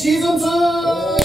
シーズン 2! は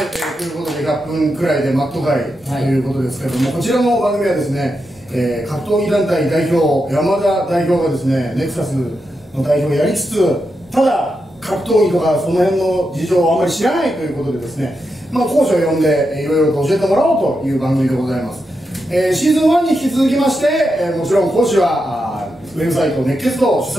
い、えーということで100分くらいでマット会ということですけれども、こちらの番組はですね、えー格闘技団体代表山田代表がですねネクサスの代表をやりつつただ格闘技とかその辺の事情をあまり知らないということでですね、まあ、講師を呼んでえーいろいろと教えてもらおうという番組でございます、えーシーズン1に引き続きまして、えーもちろん講師はウェブサイト熱血道主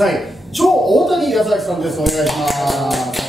催超大谷康明さんですお願いします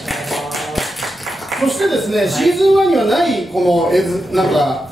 そしてですね、シーズン1にはないこの絵図なんか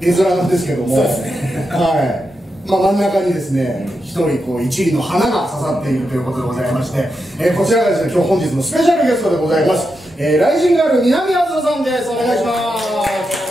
絵面なんですけども、はい。まあ真ん中にですね、一人こう一輪の花が刺さっているということでございまして、えーこちらがですね、今日本日のスペシャルゲストでございます。えーライジンガール南あずささんです。お願いします。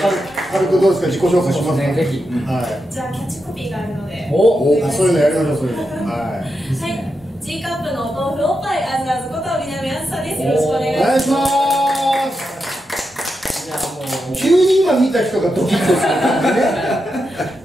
軽軽くどうですか？自己紹介しますか？ねぜひはい。じゃあキャッチコピーがあるので。おおあそういうのやりましょうそういうの。はい。はい。G カップのお豆腐おっぱいあずあずこと南あずさです。よろしくお願いします。お願いします。じゃあもう急に今見た人がドキッとする感じ ね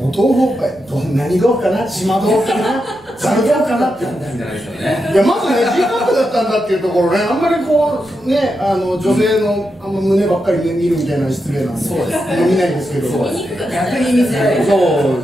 お豆腐おっぱいど何豆腐かな？島豆腐かな？かなってなんじゃないですよね。いやまずね G カップだったんだっていうところねあんまりこうねあの女性のあんま胸ばっかり見るみたいな失礼なんでそうですね。あんま見ないんですけど。そうですね。逆に見せられる。そう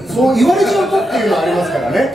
そう言われちゃうとっていうのはありますからね、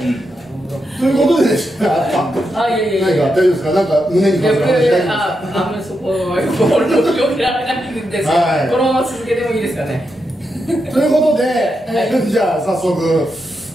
ということでですねああいやいやい何かや大丈夫ですか？なんか胸にかやいやああんまりそこは俺の興味られないんですはい。このまま続けてもいいですかね？ということで、えーじゃあ早速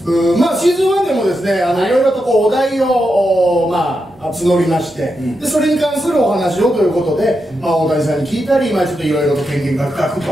うーまあシーズン1でもですねあの、はい。い、ろいろとこうお題をおまあ募りまして、でそれに関するお話をということで、まあ、大谷さんに聞いたり、まあ、ちょっといろいろと権限が書くと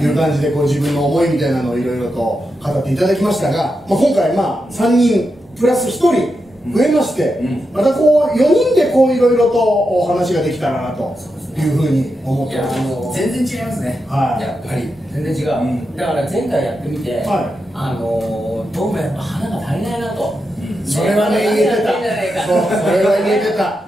い。う感じでこう自分の思いみたいなのをいろいろと語っていただきましたが、まあ、今回まあ3人プラス1人増えまして、またこう4人でこういろいろとお話ができたらなと。いうふうに思っております全然違いますね。はい。やっぱり。全然違う、うん。だから前回やってみて、はい。あのどうもやっぱ花が足りないなと、それはね言えてた。それは言えてた。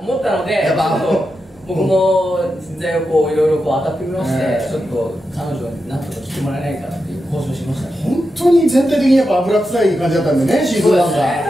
思ったのでやっぱ僕も人材をこういろいろこう当たってみまして、ええちょっと彼女になんとか来てもらえないかなっていう交渉しましたね本当に全体的にやっぱ油臭い感じだったんでね、シーズン1が。ね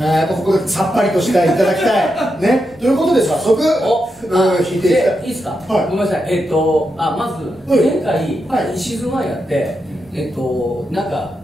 えーやっぱここでさっぱりとしていただきたい。ね。ということで早速、おうん引いていきたい。でいいですか、はいごめんなさいえっ、とあまずはい前回、はいシーズン1やってえっ、となんか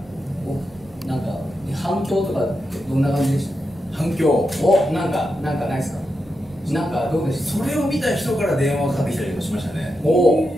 おなんか反響とかどんな感じでした？反響。おなんかなんかないですか？なんかどうでした？それを見た人から電話がかかってきたりとかしましたね。おお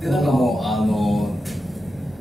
でなんかもうあの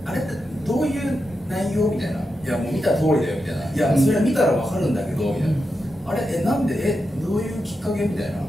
あれってどういう内容みたいな？いやもう見た通りだよみたいな。いやそれは見たらわかるんだけどみたいな。あれえなんで？えどういうきっかけみたいな。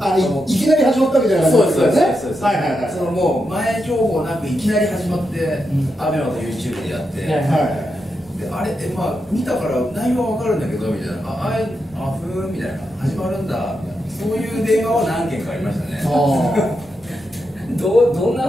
あい、いきなり始まったみたいな感じそうですそうねですそうです。はいはいはい。そのもう前情報なくいきなり始まって、ん。アベマと YouTube でやって、はいはであれえまあ見たから内容はわかるんだけどみたいな。ああいあふーんみたいな。始まるんだみたいなそういう電話は何件かありましたね どうどんな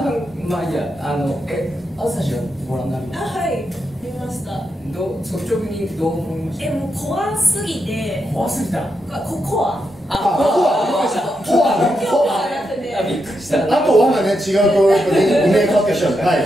まあいいやあのえ朝日はご覧になりまあ、はい。見ました。どう率直にどう思いましえ、もう怖すぎてた。怖すぎた？あこコア？あ、コア？ね。コア？ね。ココア。アじゃなくて。あびっくりしたあと輪がね、違うと、やっぱね、イメージ変わってきちゃうんで。はい。あ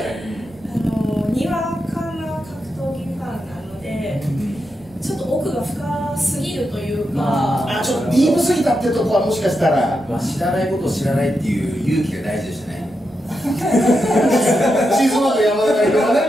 っと奥が深すぎるというか。まあ、ちょっと。ディープすぎたっていうところはもしかしたら、まあ、知らないことを知らないっていう勇気が大事でしたね。シーズン1の山田代表はね、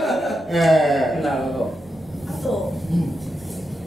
えなるほど。あと、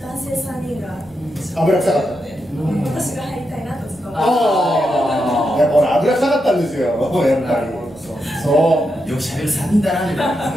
男性三人が。油臭かったので、私が入りたいなとずっと思ってああ、やっぱ俺油臭かったんですよ、やっぱり。そう。よくしゃべる3人だなみたいな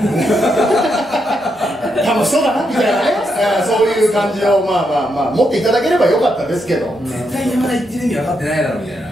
楽しそうだなみたいなね、えーそういう感じをまあまあまあ持っていただければよかったですけど、絶対山田言ってる意味分かってないだろみたいな。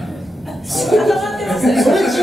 それ自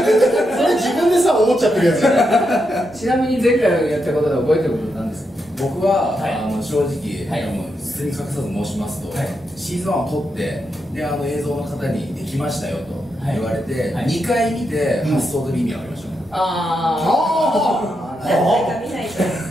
分でそれ自分でさ思っちゃってるやつじゃない？ちなみに前回やったことで覚えてることなんですか僕は、はいあの正直、はいもう普通に隠さず申しますと、はい。シーズン1を撮ってであの映像の方にできましたよとはい。言われて、はい。2回見てうん。発想と意味が分かりました、ああ何回か見ないとわからない。あ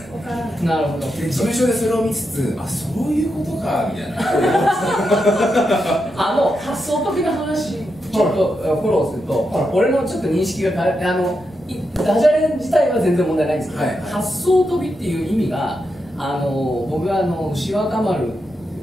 なるほど。で事務所でそれを見つつあそういうことかみたいな。あの発想的な話ちょっとフォローすると、はい。俺のちょっと認識が変わってあのいダジャレ自体は全然問題ないんですけど、はい。はい発想飛びっていう意味があの僕はあの牛若丸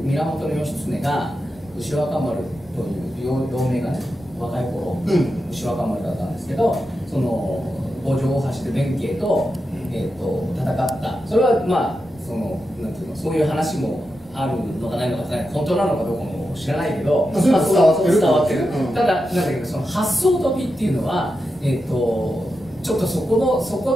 源義経が牛若丸という幼幼名がね若い頃、うん。牛若丸だったんですけどその五条大橋で弁慶と,、えー、と戦った。それはまあそのなんていうのそういう話もあるのかないのかね本当なのかどうかも知らないけど、まあ伝わってる。ってる、うん。ただなんだけどその発想飛びっていうのはえっ、とちょっとそこのそこ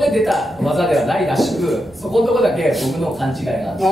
で出た技ではないらしくそこのとこだけ僕の勘違いがあって。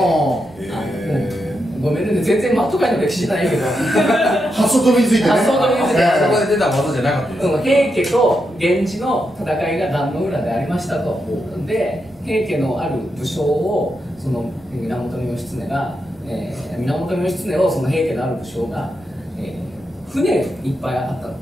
あごめんね。全然マット界の歴史じゃないけど。あ 発想飛びについてね。発想飛びについてえそこで出た技じゃなかった平家と源氏の戦いが壇の浦でありましたと。で平家のある武将をその源義経が、えー源義経をその平家のある武将が、えー船いっぱいあったの。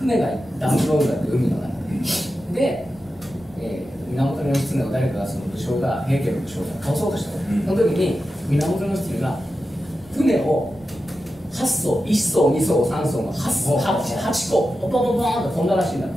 船が壇の浦って海の中で、えー源義経を誰かがその武将が平家の武将が倒そうとしたの、うん。その時に源義経が船を8艘1艘2艘3艘の 8, 8, 8個ポポポポーンと飛んだらしいんだ。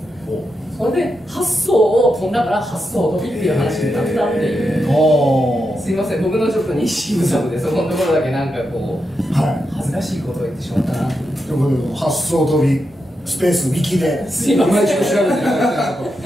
それで8艘を飛んだから8艘飛びっていう話になったっていう、すいません僕のちょっと認識不足でそこのところだけなんかこうは恥ずかしいことを言ってしまったな。といということで発想飛びスペースウィキで今一度調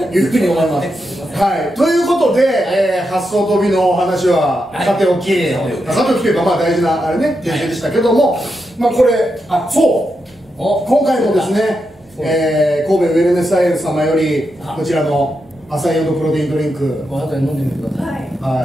べていうふうに思いますはい。ということで、えー発想飛びのお話ははい。さておき、さておき。というかまあ大事なあれね訂正でしたけども、まあこれあそう。お。今回もですね、えー神戸ウェルネスアイル様よりあ。こちらの朝ヨードプロテインドリンク。ご後で飲んでみてください。はい。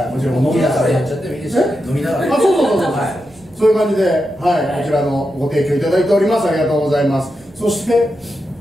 はい。こちらも飲飲みながらやっちゃってもいいですよね。飲みながら。あそうそうそうそう、はい。そういう感じで、はい、こちらのご提供いただいております。ありがとうございますそして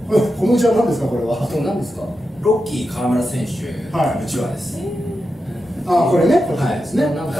このうちは何ですかこれは？そうなんですか？ロッキー川村選手はい。うちわです。あこれね？こちらですね、なんか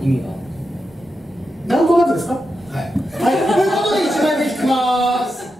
意味が。なんとなくですか？はい。はい、ということで1枚目引きます。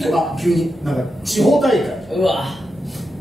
あ急になんか地方大会。うわ。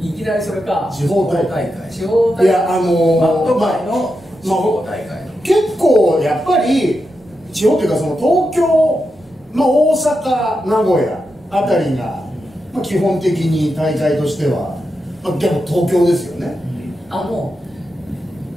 いきなりそれか。地方大会。地方大会。いやあのーマット界まの地方大会。の結構やっぱり地方というかその東京、まあ、大阪名古屋あたりが、まあ、基本的に大会としては、まあ、でも東京ですよね、あの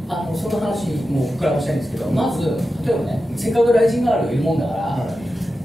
あのその話も膨らましたいんですけどまず例えばねせっかくライジンガールがいるもんだから、は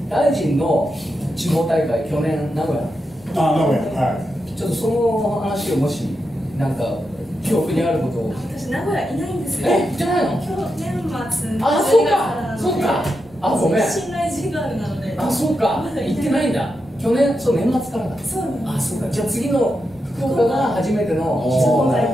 ライジンの地方大会去年名古屋。あ名古屋はい。ちょっとその話をもしなんか記憶にあることを。私名古屋いないんですよえじゃないの？今日年末あそうかそうかあごめん。信頼時があるなのであそうか。まだ行ってないんだ。去年そう年末からだ。そうあそうか。じゃあ次の福岡が初めての地方方大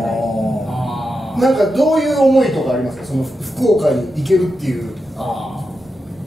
会。なんかどういう思いとかありますか？その福岡に行けるっていう。あ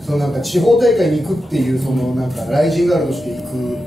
そのなんか地方大会に行くっていうそのなんかライジンガールとして行く。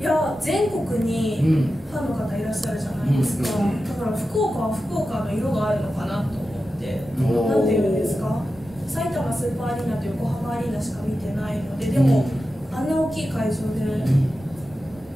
いや全国にん。ファンの方いらっしゃるじゃないですか、うん。だから福岡は福岡の色があるのかなと思って、おー。なんていうんですか？埼玉スーパーアリーナと横浜アリーナしか見てないのででも、あんな大きい会場で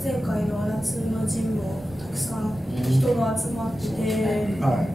前回の夏のジムもたくさん人が集まってて、では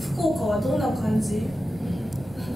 福岡はどんな感じ？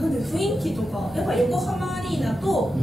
なんで雰囲気とかやっぱ横浜アリーナと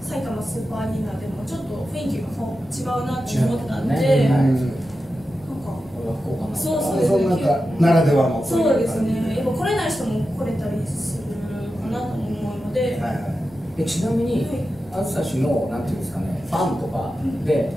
埼玉スーパーアリーナでもちょっと雰囲気が違うなと思ったんで、そうそうそのなんかならではのそうですね。やっぱ来れない人も来れたりするかなと思うので、はいはい。えちなみにはいあずさ氏のなんていうんですかねファンとかで、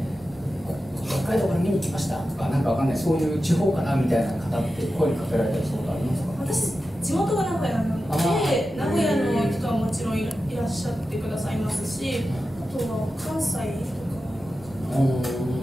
こ北海道から見に来ましたとかなんかわかんないそういう地方からみたいな方って声かけられたりしたことありますか？私地元が名古屋なのあで名古屋の人はもちろんいらっしゃってくださいますしあとは関西とか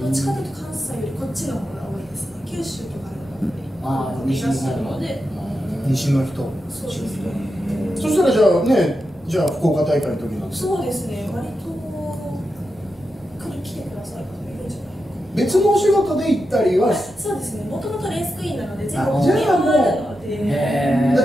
どっちかというと関西よりこっちの方が多いですね。九州とかああの方がい。らっしゃるので。西の人。そうですね。そしたらじゃあねじゃあ福岡大会の時なんです。そうですね。割と来る来てくださる方もいるんじゃないか別のお仕事で行ったりはそうですね。もともとレースクイーンなので全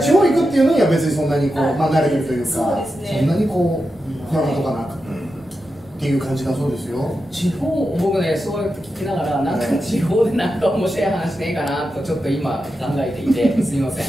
地方行くっていうのには別にそんなにこう、あまあ、慣れてるというかそうですね。んなにこう不安とかなくっていう感じだそうですよ。地方僕ねそうやって聞きながらなんか地方でなんか面白い話ねえかなとちょっと今考えていてすいません。う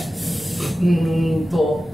ーんと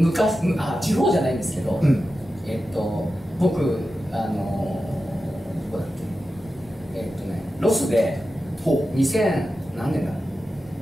昔むあ地方じゃないんですけど、うん。えっと僕あのどこだっけ？えっとねロスでほ2000何年だ。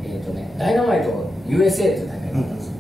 えっとねダイナマイト USA っていう大会があったんですよ、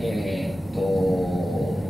えーっと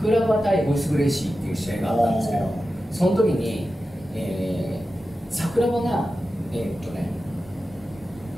桜庭対ホイス・グレイシーっていう試合があったんですけどその時に、えー、桜庭がえーっとね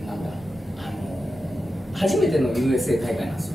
なんだあのー初めての USA 大会なんですよ、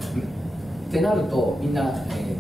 ってなるとみんな、えーっ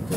と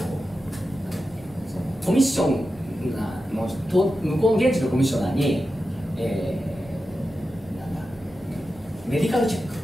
そのコミッションがのと向こうの現地のコミッショナーに、えーなんだメディカルチェック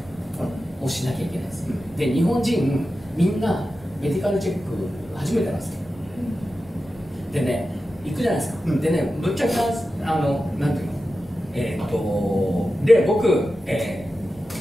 をしなきゃいけないです、で日本人みんなメディカルチェック初めてなんですよでね行くじゃないですか、うん。でねぶっちゃけあのなんていうのえーっとで僕、えーじ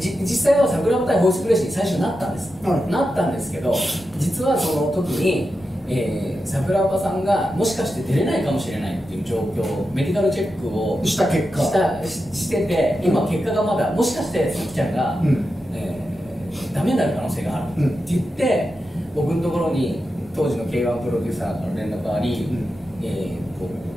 実際は桜庭対ホイスプレッシュに最初なったんです、はい。なったんですけど実はその時に、えー桜庭さんがもしかして出れないかもしれないっていう状況メディカルチェックをした結果。したししてて今結果がまだもしかして鈴木ちゃんが、うん。えーダメになる可能性があるってうん。言って、僕のところに当時の K1 プロデューサーから連絡があり、うん。えーこ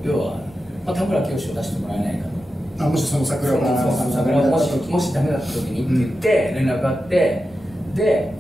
う要は、まあ、田村清を出してもらえないかと。あもしその桜そう庭そうそう桜もしもしダメだった時にって言って連絡があってで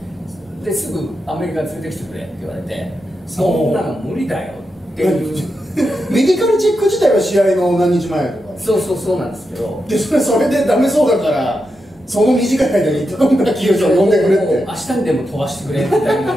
ですぐアメリカに連れてきてくれって言われてそんなの無理だよっていう。メディカルチェック自体は試合の何日前とか。そうそうそうなんですけど。でそれそれでダメそうだからその短い間に田村清を呼んでくれって。明日にでも飛ばしてくれみたいなのが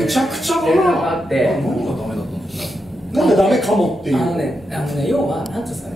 むちゃくちゃだ連絡がなあって。何がダメだったんですか？なんでダメかもっていう。あのねあのね要はなんていうんですかね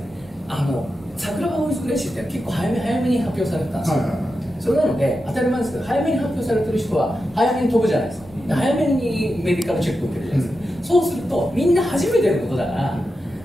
あの桜庭ボイスグレッシーって結構早め早めに発表されてたんですよ、はいはいはい。それなので当たり前ですけど早めに発表されてる人は早めに飛ぶじゃないですか。で早めにメディカルチェック受けるじゃないですか、そうするとみんな初めてのことだから、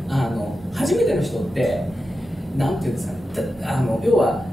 あの初めての人ってなんていうんですかだあの要は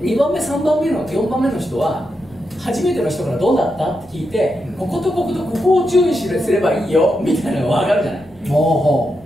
2番目3番目の4番目の人は初めての人からどうだったって聞いて、こことこことここを注意すればいいよみたいなのが分かるじゃない。ほ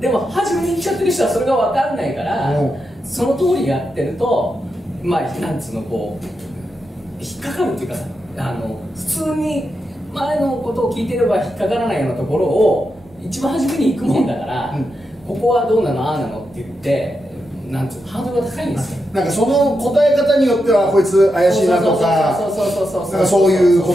でも初めに行っちゃってる人はそれが分かんないからうん。その通りやってるとまあなんつうのこう引っかかるっていうかさあの普通に前のことを聞いてれば引っかからないようなところを一番初めに行くもんだから、うん。ここはどうなのああなのって言ってなんつうの？ハードルが高いんですよ。うなんかその答え方によってはこいつ怪しいなとかそうそうそうそうそうなんかそういうこ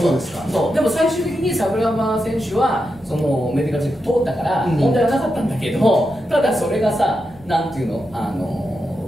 とですか？そう。でも最終的に桜庭選手はそのメディカルチェック通ったからうん。問題はなかったんだけど、ただそれがさなんていうの？あの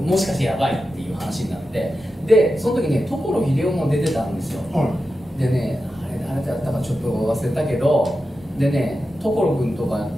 もしかしてやばいっていう話になってでその時ね所秀夫も出てたんですよ。はでねあれ誰だったかちょっと忘れたけどでね所君とか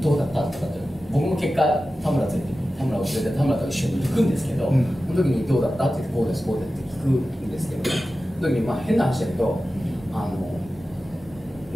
どうだった？とかって僕も結果田村連れて田村を連れて田村と一緒に行くんですけど、うん。その時にどうだったって言ってこうですこうですって聞くんですけどその時にまあ変な話だけどあの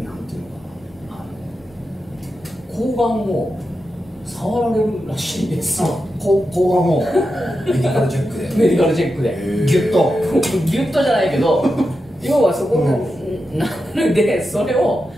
なんていうのかなあの睾丸を触られるらしいんですよ。こう睾丸もメディカルチェックで。メディカルチェックで。ギュッと。ギュッとじゃないけど 要はそこの、なのでそれを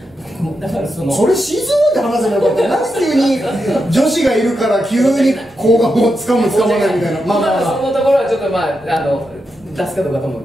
だからそのそれシーズン1で話せばよかった。よなんで急に女子がいるから急に睾丸を掴む掴まないみたいな。まあまあ。まそのところはちょっとまああの出すかどうかと思う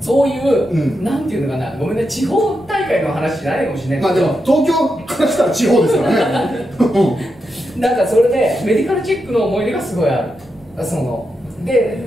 そういう、うん。なんていうのかな。ごめんね地方大会の話じゃないかもしれあないまあでも東京からしたら地方ですからね。う んなんかそれでメディカルチェックの思い出がすごいある。そので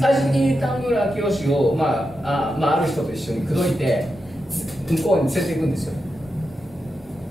最終的に田村清を、まああまあ、ある人と一緒に口説いて向こうに連れていくんですよ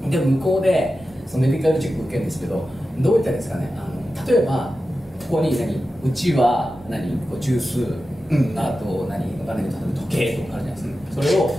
で向こうでそのメディカルチェック受けるんですけどどういったらいいですかね？あの例えばここに何うちは何こうジュース、うん。あと何わかんないけど例えば時計とかあるじゃないですか、それを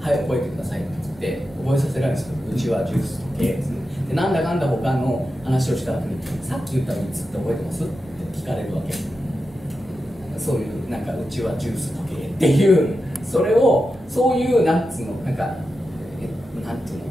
はい覚えてくださいって言って覚えさせられるんですよ。うちはジュース時計っつってでなんだかんだ他の話をした後にさっき言った3つって覚えてます？って聞かれるわけ。そういうなんかうちはジュース時計っていうそれをそういうなんつうのなんかえなんていうの？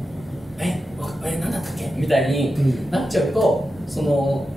えわえなんだったっけ？みたいにうん。なっちゃうとその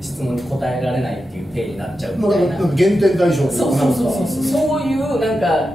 質問に答えられないっていう体になっちゃうみまあたいな。だからなんか減点対象とそうそうそうそう。うそういうなんか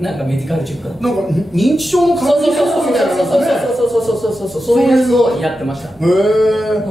なんかメディカルチェックだなんか認知症の感そうそうじそうそうみたいなのがね。そうそうそうそうそうそうそういうやつをやってました。へえ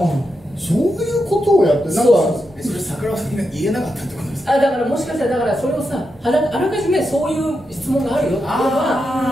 そういうことをやってなんか。そうえそれ桜庭さんが言えなかったってことですあだからもしかしたらだからそれをさあらあらかじめそういう質問があるよっていうのは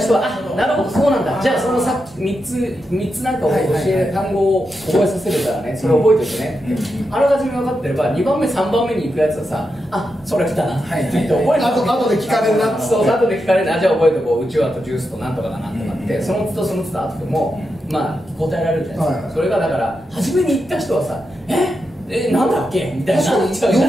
人はあなるほどそうなんだ。じゃあそのさっき3つ三つなんかを教はいはいはい。え単語を覚えさせるからね。それを覚えておいてね、うんあらかじめ分かってれば2番目3番目に行くやつはさあそれ来たなってはいはい。言って覚えてあと後で聞かれるな。そう後で聞かれるな。じゃあ覚えておこう。うちわとジュースとなんとかだなとかって、うんその都度その都度後でも、まあ答えられるじゃないですか、はいはい。それがだから初めに言った人はさえ？えなんだっけ？みたいに確かになっちゃうじゃん予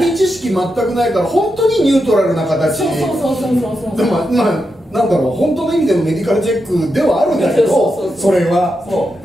備知識全くないから本当にニュートラルな形。そうそうそうそうそうそう。でもまあなんだろう本当の意味でのメディカルチェックではあるんだけどそれは。そう。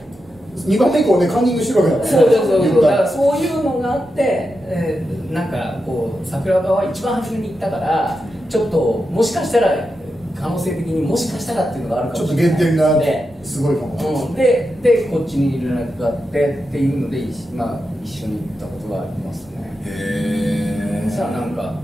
2番目以降ねカンニングしてるわけだか。らそうそうそうだかららそういうのがあって、えーなんかこう桜川は一番初めに行ったからちょっともしかしたら可能性的にもしかしたらっていうのがあるかちょっともしれない減点がですごいかも、うん、ででこっちに連絡があってっていうので、まあ、一緒に行ったことがありますね。へえさあなんか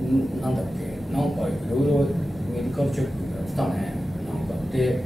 んなんだっけなんかいろいろメディカルチェックやってたね。なんか。で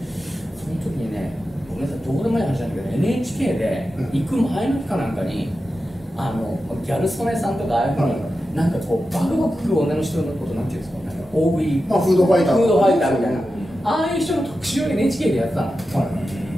その時にねごめんなさいどうでもいい話なんだけど NHK で行く前の日かなんかにあのギャル曽根さんとかああいうふうに、はいなんかこうバクバク食う女の人のことなんていうんですかなんか大食い。まあフードファイターフードファイターみたいな。うんああいう人の特集を NHK でやってたの。は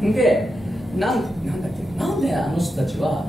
い。でなんなんだっけなんであの人たちは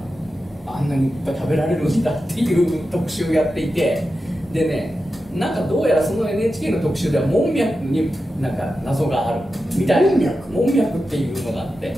あんなにいっぱい食べられるんだっていう特集をやっていて。でねなんかどうやらその NHK の特集では門脈になんか謎があるみたいな。門脈？門脈っていうのがあって、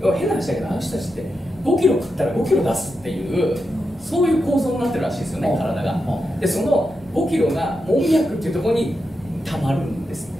要は変な話だけどあの人たちって5キロ食ったら5キロ出すっていうそういう構造になってるらしいですよねうん体が。うでその5キロが門脈っていうところにたまるんです。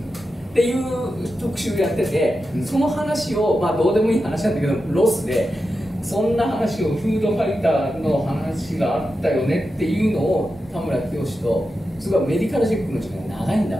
っていう特集やってて、うん。その話をまあどうでもいい話なんだけどロスでそんな話をフードファイターの話があったよねっていうのを田村清とすごいメディカルチェックの時間が長いんだ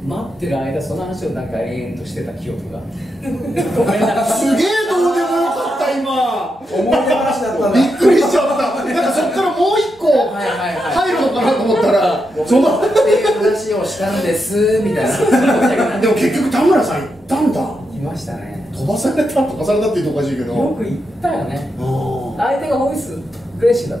待ってる間その話をなんか延々としてた記憶が。ごめんなさい。すげえどうでもよかった今。思い出話だったびっくりしちゃった。なんかそっからもう一個入るのかなと思ったら。そのってい。う話をしたんです。みたいな。でも結局田村さん行ったんだ。来ましたね。飛ばされた飛ばされたって言うとおかしいけど。よく言ったよね。うん相手がホイスグレッシーだっ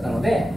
たので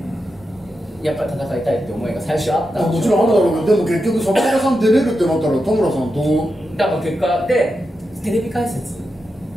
やっぱり戦いたいって思いが最初あったんもちろんあるだろう。けどでも結局坂本さん出れるってなったら田村さんどう？だから結果でテレビ解説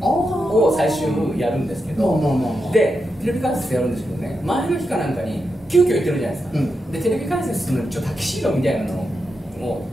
あを最終やるんですけど、でテレビ解説やるんですけどね前の日かなんかに急遽行ってるじゃないですか、うん。でテレビ解説するのにちょっとタキシードみたいなのを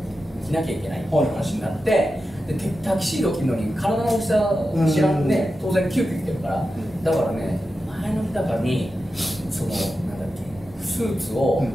着なきゃいけないってはい話になって、でテタキシード着るのに体の大きさ知らんね当然急遽着てるから、ん。だからね前の日だからにそのスーツを、うん。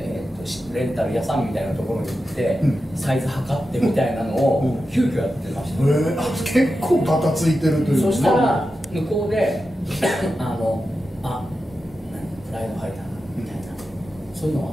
えー、としレンタル屋さんみたいなところに行って、うん。サイズ測ってみたいなのをうん。急遽やってました、えー、あ結構バタついてるというそしたら向こうで あのあ何プライドファイターだみたいな。そういうのは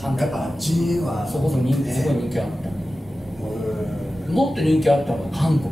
感覚やっぱあっちは。そこそ人気ね。すごい人気あっへたもっと人気あったのが韓国。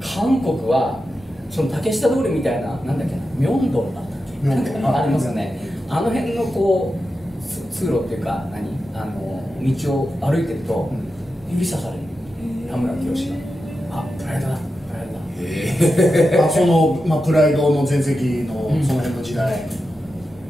韓国はその竹下通りみたいななんだっけなミョンドンだったっけ？ありますよねあの辺のこうつ通路っていうか何？あの道を歩いてるとうん。指さされる。田村清が。あプライドだ。プライドだ。へー。あその、まあ、プライドの全盛のうん。その辺の時代、へ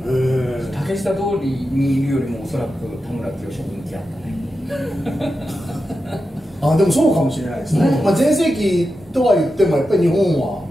え竹下通りにいるよりもおそらく田村清は人気あったね。あでもそうかもしれないですね、うん。まあ、全盛期とは言ってもやっぱり日本は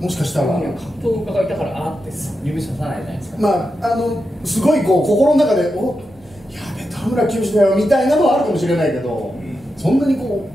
もしかしたら、格闘家がいたからあって指ささないじゃないですか。まああのすごいこう心の中で「おやべ田村清だよ」みたいなのはあるかもしれないけど、そんなにこ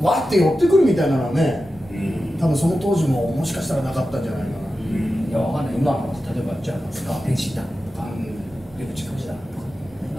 うわって寄ってくるみたいなのはねうん。多分その当時ももしかしたらなかったんじゃないかな、いやわかんない。今の例えばじゃあなんですか天使だとかうん。出口だとか。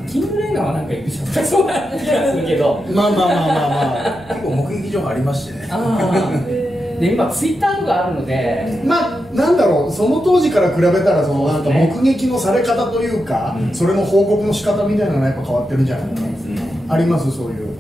キングレイナーはなんか指ささそうな気がするけど。まあまあまあまあまあ。結構目撃情報ありましてね。ああで今ツイッターがあるのでまあなんだろうその当時から比べたらそのなんか目撃のされ方というか、うん。それの報告の仕方みたいなのがやっぱ変わってるんじゃないかな、ありますそういう。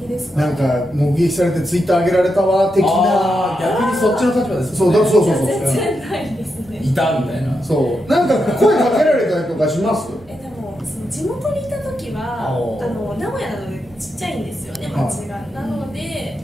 目撃ですか？なんか目撃されてツイッター上げられたわ的あなー逆にそっちの立場ですそうだそうそうそう。そう全然ないですね。いたみたいな。そう。なんか声かけられたりとかします？えでもその地元にいた時はあの名古屋なのでちっちゃいんですよね町が、なので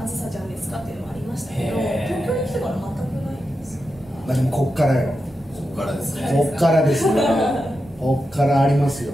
あずさちゃんですかっていうのはましたけど東京に来てから全くないですまあでもこっからよ。ここからですね。こっからですね こっからありますよ。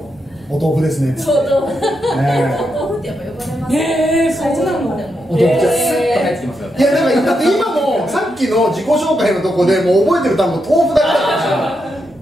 お豆腐ですね。そうどうえ。豆腐ってやっぱ呼ばれますえーそうなのお豆腐えースッと入って。きますよねいやだからだって今もさっきの自己紹介のとこでもう覚えてる単語豆腐だけだから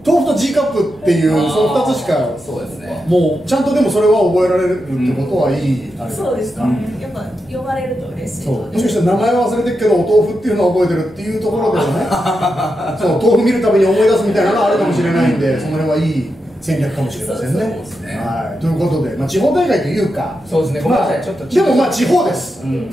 豆腐と G カップっていうその2つしかそうですね。もうちゃんとでもそれは覚えられるってことはいい、あれそうですか、やっぱ呼ばれると嬉しいもしかしたら名前は忘れてるけどお豆腐っていうのは覚えてるっていうところでもね。そう豆腐見るたびに思い出すみたいなのがあるかもしれないんでその辺はいい戦略かもしれませんね。そうですね。はい、ということで、まあ、地方大会というかそうですね。ごめんなさい。まあちょっとでもまあ地方です、うん。うん。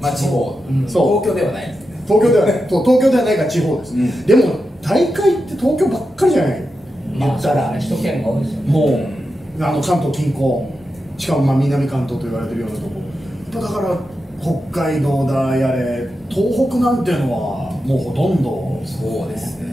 まあ地方、そう。東京ではないですね。東京ではない東京ではないから地方です、うん。でも大会って東京ばっかりじゃない？言まあったら、首都圏が多いですよね。もう、あの関東近郊しかもまあ南関東と言われてるようなとこ。ろだから北海道だやれ東北なんていうのはもうほとんど。そうですね。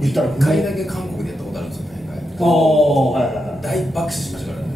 言ったら1回だけ韓国でやったことあるんですよ大会。ああはいはいは大爆死しましたからね。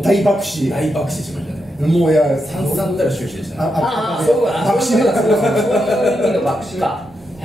い大爆死。大爆死しましたねもういや散々たら終始でした。ねああそうだ爆死ね。そういう意味の爆死か。へ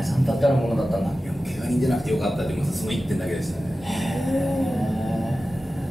え三たったるものだったんだ。いやもう怪我人出なくてよかったってその1点だけでしたね。へ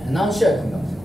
え何試合組んだんですか？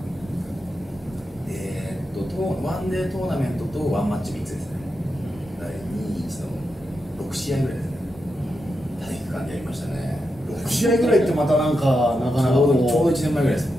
えーっとトーワンデートーナメントとワンマッチ3つですね。第2 1の6試合ぐらいですね。体育館でやりましたね。6試合ぐらいってまたなんかなかなかちょうどちょうどこ1年前ぐらいです。ね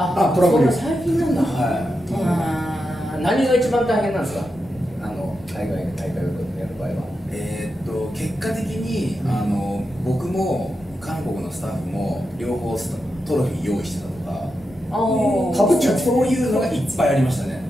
あトラ最近なんだ。はあー何が一番大変なんですか？あの海外で大会をやる場合は。えーっと結果的に、あの僕も韓国のスタッフも両方スタトロフィー用意してたとか。あかぶっちゃってそういうのがいっぱいありましたね。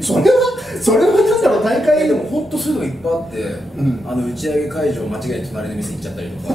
うそれはそれはなんだろう大え会。でも本当そういうのがいっぱいあって、ん。あの打ち上げ会場間違えて隣の店行っちゃったりとか。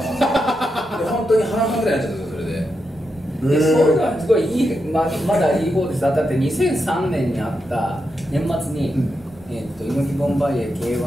で本当に半々ぐらいになっちゃったんでそういうのはすごいいいままだいい方です。だって2003年にあった年末に、うん。えーっと猪木ボンバイエ K1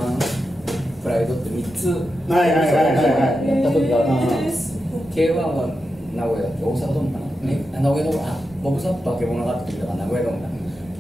プライドって3つはいはいはいはいはい。やった時があってえーす。ごい K1 は名古屋だっけ大阪ドームかな、ね、あ名古屋ドーム。あボブサップ化け物があった時だから名古屋ドームだ、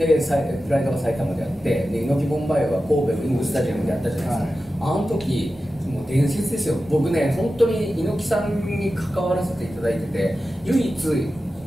でさいプライドが埼玉でやってで猪木ボンバイエは神戸ウィングスタジアムでやったじゃないですか、はい。あの時伝説ですよ。僕ね本当に猪木さんに関わらせていただいてて唯一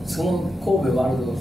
その神戸ワールド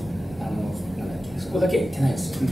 あのなんだっけそこだけは行ってないんですよ、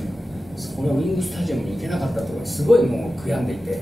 それはウィングスタジアムに行けなかったところにすごいもう悔やんでいて、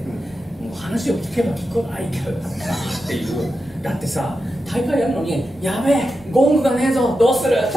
もう話を聞けば聞くないけどなっていう。だってさ大会やるのに「やべえゴングがねえぞどうする?」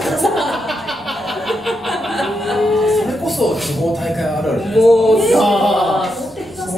それこそ地方大会あるあるじゃないですか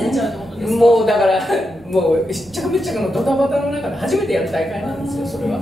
せちゃうってことですかもうだからもうしっちゃかめっちゃかのドタバタの中で初めてやる大会なんですよそれは。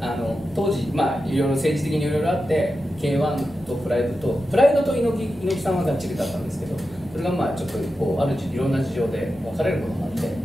あの当時まあいろいろ政治的にいろいろあって K1 とプライドとプライドと猪木猪木さんはがっちりだったんですけどそれがまあちょっとこうあるいろんな事情で分かれることがあって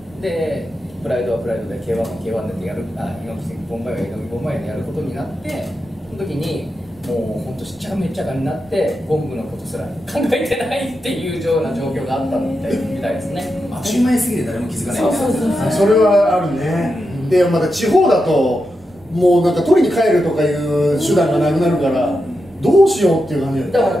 でプライドはプライドで K1 は K1 でやるあ猪木ボンバイは猪木ボンバイでやることになってその時にもう本当しっちゃかめっちゃかになってゴングのことすら考えてないっていうような状況があったみたいみたいですね。当たり前すぎて誰も気づかない。そうそうそうあそれはあるね、でまた地方だともうなんか取りに帰るとかいう手段がなくなるからどうしようっていう感じだから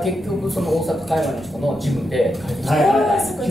結局その大阪海外の人のジムで借りてきてはい。はいはいあーそっか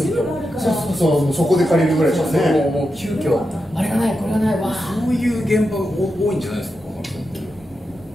ら。そうそうそうそこで借りるぐらいでそうすよね。そうもうもう急遽あれがないこれがないわそういう現場が多いんじゃないですか？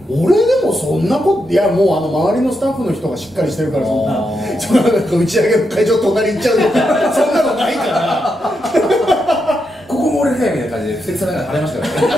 俺でもそんなこといやもうあの周りのスタッフの人がしっかりしてるからそんなそんななんか打ち上げの会場隣行っちゃうとか そんなのないから。ここも俺かよみたいな感じで不適さながら払いましたからね。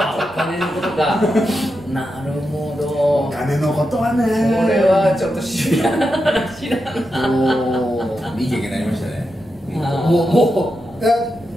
あお金のことか。なるほど。お金のことはね。これはちょっと知らん知らん。もういい経験になりましたね。もうもうえ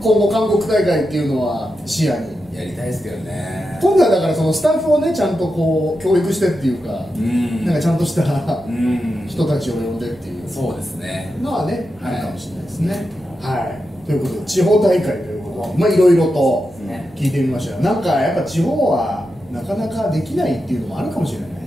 今後韓国大会っていうのは視野にやりたいですけどね。今度はだからそのスタッフをねちゃんとこう教育してっていうか、うん。なんかちゃんとしたうん。人たちを呼んでっていう。そうですね。のはね、はい。あるかもしれないですね。はい。ということで地方大会ということで、まあいろいろとね聞いてみましたよ。なんかやっぱ地方はなかなかできないっていうのもあるかもしれないね。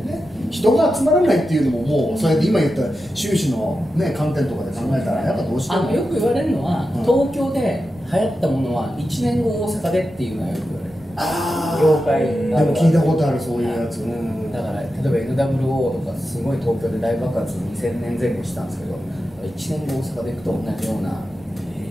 人が集まらないっていうのももうそれで今言った収支のね観点とかで考えたらやっぱどうしてもあのよく言われるのは、うん。東京で流行ったものは1年後大阪でっていうのはよく言われるあ業界でも聞いたことあるそういうやつ。うんだから例えば NWO とかすごい東京で大爆発2000年前後したんですけど1年後大阪で行くと同じような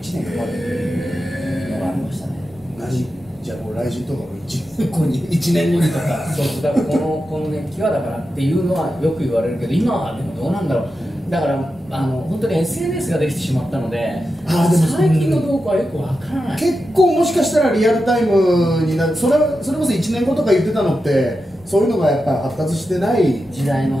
1年かかるはありましたね。何じゃあもう来人とかも1年。後に1年後にとか。そうそう。だからこのこの熱気はだからっていうのはよく言われるけど今はでもどうなんだろうだからあの本当に SNS ができてしまったのであーでも最近の動向はよくわからない。結構もしかしたらリアルタイムになる。それはそれこそ1年後とか言ってたのってそういうのがやっぱ発達してない時代の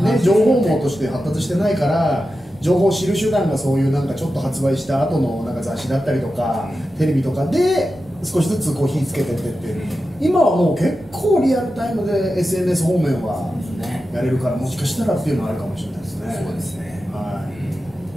ね、話情報網として発達してないから情報を知る手段がそういうなんかちょっと発売した後のなんか雑誌だったりとか、テレビとかで少しずつこう火つけてってって。今はもう結構リアルタイムで SNS 方面はね。やれるからもしかしたらっていうのはあるかもしれないですね。そうですね。はい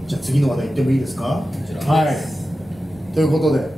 じゃあ次の話題いってもいいですか？はい。ということで、はい、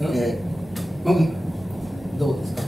うんえーうん。どうですか？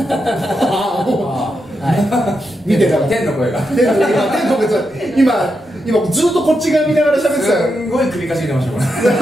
あもう。は見てたら。天の声が。天の今天の別に今今ずっとこっち側見ながら喋ってたよ。すんごい首かしげてましたこれ。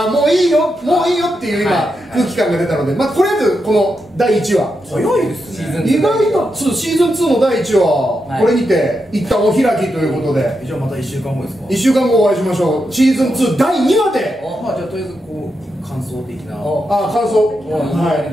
あもういいよ。もういいよっていう今、はい。空気感が出たので。まあとりあえずこの第1話。早いですシーズンね意外と。そうシーズン2の第1話、はい。これにて一旦お開きということで。じゃあまた1週間後ですか？1週間後お会いしましょう。シーズン2第2話で。おまあじゃあとりあえずこう感想的な。おあ感想。おははい。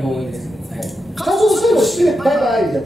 感想最後してねバイバイ。じ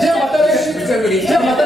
ゃあまた来週。じゃあまた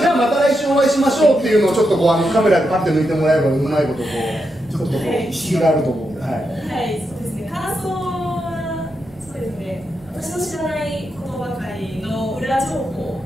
じゃあまた来週お会いしましょうっていうのをちょっとこうあのカメラでパッて抜いてもらえばうまいことこうちょっとこう引きがあると思うんで、はい、はい、そうですね。感想。私の知らないことばかりの裏情報を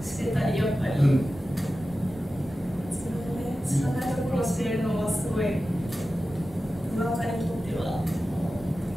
してたりやっぱり、うん知らないところを知れるのはすごいにとっては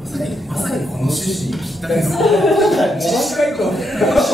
まさにまさにこの趣旨にぴったりですものすごいと意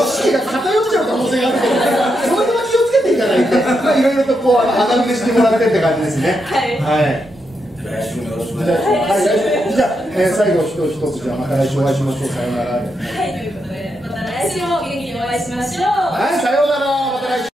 識が偏っちゃう可能性があるけど、その辺は気をつけていただいて、まあ、いろいろとこう、あの穴埋めしてもらってって感じですね。はいはい。来週もよろしくお願いしますはい、来週じゃあ、えー最後、一つ一つ、じゃあ、また来週お会いしましょう。さようなら。はいということでまた来週も元気にお会いしましょうはい、さようなら。また来週。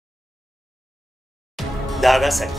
長崎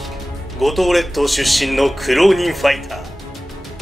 五島列島出身の苦労人ファイタ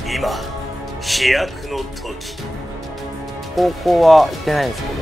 ー今飛躍の時高校は行ってないんですけど、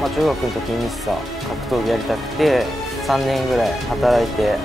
まあ、中学の時にミスサ格闘技やりたくて3年ぐらい働いて、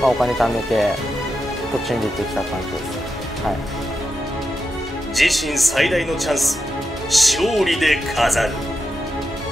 まあ、お金貯めてこっちに出てきた感じですはい自身最大のチャンス勝利で飾る。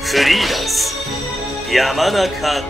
フリーランス山中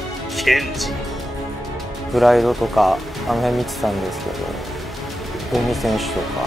健二。プライドとかあの辺見てたんですけど近江選手とか、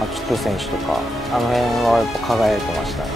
まあ、キッド選手とかあの辺はやっぱ輝いてましたね。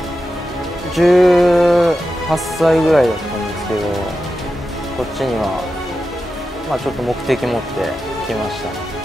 18歳ぐらいだったんですけどこっちには、まあ、ちょっと目的持って来ましたね。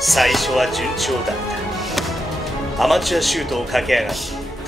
最初は順調だった。アマチュアシュートを駆け上がり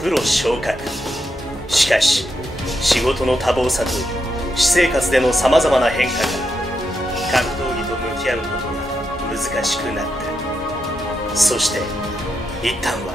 プロ昇格。しかし仕事の多忙さと私生活でのさまざまな変化が格闘技と向き合うことが難しくなった。そして一旦は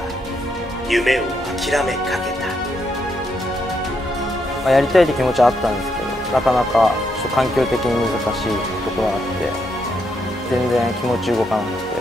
夢を諦めかけた。まあ、やりたいって気持ちはあったんですけどなかなか環境的に難しいところがあって全然気持ち動かなくて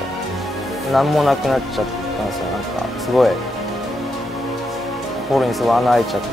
何もなくなっちゃったんですよ。なんかすごい心にすごい穴開いちゃって。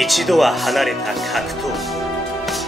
一度は離れた格闘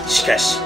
しかし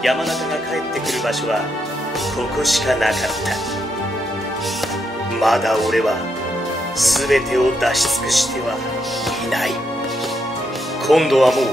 山中が帰ってくる場所はここしかなかった。まだ俺は全てを出し尽くしてはいない。今度はもう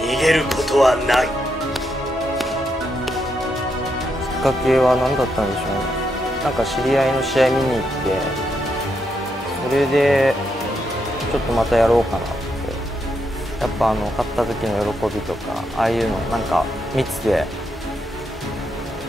逃げることはない。かけは何だったんでしょうね。なんか知り合いの試合見に行ってそれでちょっとまたやろうかなって。やっぱあの勝った時の喜びとかああいうのなんか見てて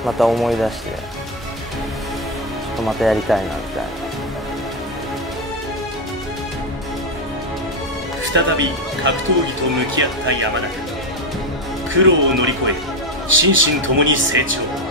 また思い出してちょっとまたやりたいなみたいな。再び格闘技と向き合った山中苦労を乗り越え心身ともに成長。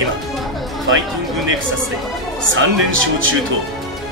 今ファイティングネクサスで3連勝中と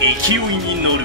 勢いに乗る。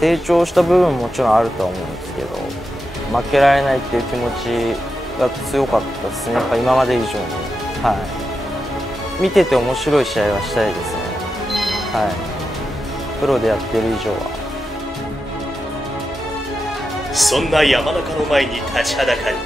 成長した部分ももちろんあるとは思うんですけど負けられないっていう気持ちが強かったですね。やっぱ今まで以上に。はい。見てて面白い試合はしたいですね。はい。プロでやってる以上は。そんな山中の前に立ちはだかる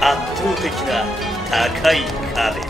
圧倒的な高い壁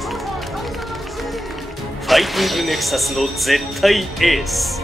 ファイティングネクサスの絶対エース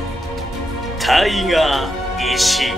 タイガー石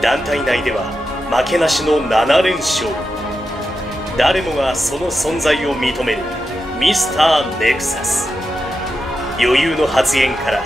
団体内では負けなしの7連勝。誰もがその存在を認めるミスターネクサス。余裕の発言から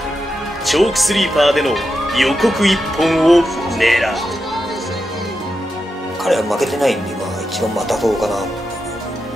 チョークスリーパーでの予告一本を狙う。彼は負けてないんで、まあ、一番またそうかな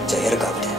じゃあやるかみたいな。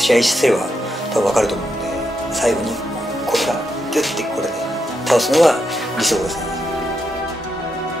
試合姿勢は多分分かると思うんで最後にこれがギュッてこれで倒すのが理想です。ね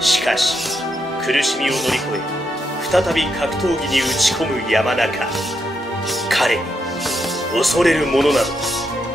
しかし苦しみを乗り越え再び格闘技に打ち込む山中。彼に恐れるものなど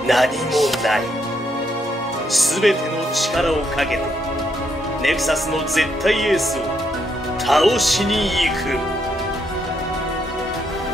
何もない。全ての力をかけてネクサスの絶対エースを倒しに行く。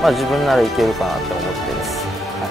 まあ自分ならいけるかなって思ってます、は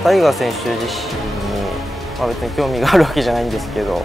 い、タイガー選手自身に、まあ、別に興味があるわけじゃないんですけど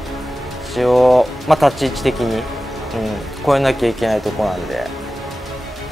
一応、まあ、立ち位置的に、うん、超えなきゃいけないとこなんで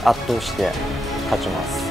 圧倒して勝ちます。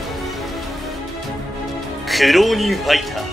苦労人ファイター。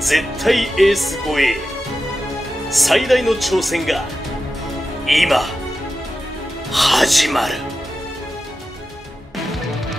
絶対エース超え。最大の挑戦が今始まる。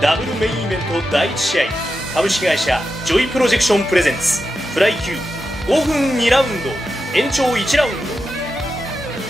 ダブルメインイベント第1試合。株式会社ジョイプロジェクションプレゼンツ。フライ級5分2ラウンド。延長1ラウンド。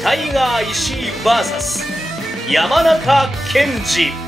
タイガー石井 VS 山中健二。